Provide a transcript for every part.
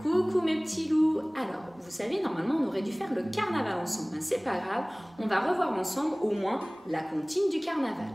Coucou mes petits loups. Alors vous savez, normalement, on aurait dû faire le carnaval ensemble. Mais c'est pas grave, on va revoir ensemble au moins la comptine du carnaval.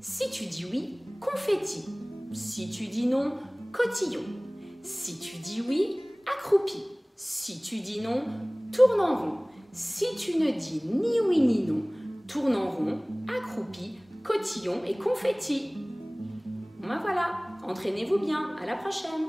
Si tu dis oui, confetti. Si tu dis non, cotillon. Si tu dis oui, accroupi. Si tu dis non, tourne en rond. Si tu ne dis ni oui ni non, tourne en rond, accroupi, cotillon et confetti. Ben voilà, entraînez-vous bien, à la prochaine